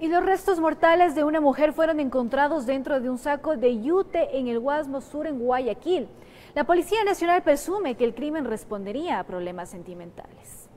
Y los restos mortales de una mujer fueron encontrados dentro de un saco de yute en el Guasmo Sur en Guayaquil. La Policía Nacional presume que el crimen respondería a problemas sentimentales.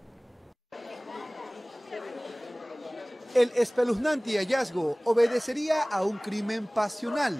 El espeluznante hallazgo obedecería a un crimen pasional.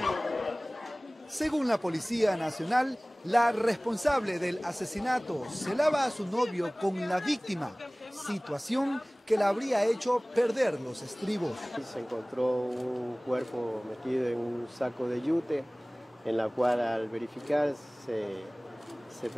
Según la Policía Nacional, la responsable del asesinato celaba a su novio con la víctima, situación que la habría hecho perder los estribos. Se encontró un cuerpo metido en un saco de yute, en la cual al verificar se,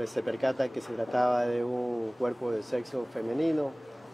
se, percata que se trataba de un cuerpo de sexo femenino,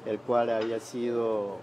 el cual había sido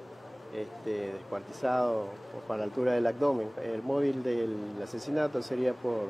este, descuartizado por la altura del abdomen. El móvil del asesinato sería por,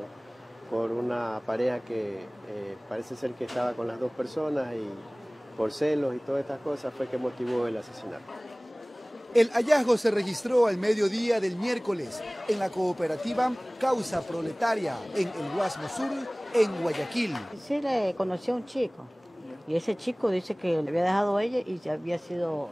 por una pareja que eh, parece ser que estaba con las dos personas y por celos y todas estas cosas fue que motivó el asesinato. El hallazgo se registró al mediodía del miércoles en la cooperativa Causa Proletaria en el Guasmo Sur, en Guayaquil. Sí, le conoció a un chico y ese chico dice que le había dejado a ella y se había sido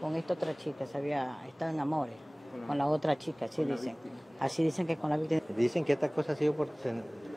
con esta otra chica, se había estado en amores con la otra chica, así dicen. Así dicen que con la víctima. Dicen que esta cosa ha sido por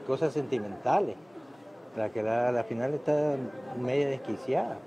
cosas sentimentales. La que la, la final está media desquiciada.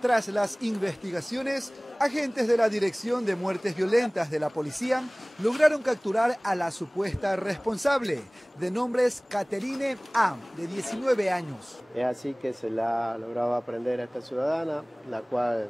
Tras las investigaciones, agentes de la Dirección de Muertes Violentas de la policía lograron capturar a la supuesta responsable, de nombres Caterine A, de 19 años. Es así que se la ha logrado aprender a esta ciudadana, la cual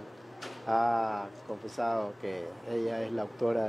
ha confesado que ella es la autora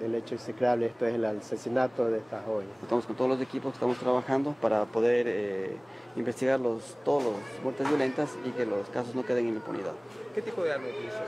del, hecho execrable, esto es el asesinato de esta joven. Estamos con todos los equipos que estamos trabajando para poder eh, investigar los, todos los muertes violentas y que los casos no queden en impunidad. ¿Qué tipo de arma utilizó?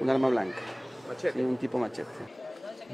Un arma blanca. ¿Machete? Sí, un tipo machete.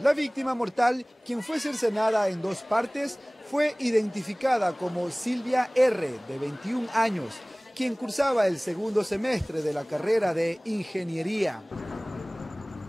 La víctima mortal, quien fue cercenada en dos partes, fue identificada como Silvia R., de 21 años, quien cursaba el segundo semestre de la carrera de ingeniería.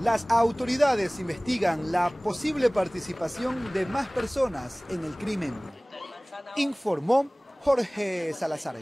Las autoridades investigan la posible participación de más personas en el crimen. Informó Jorge Salazar.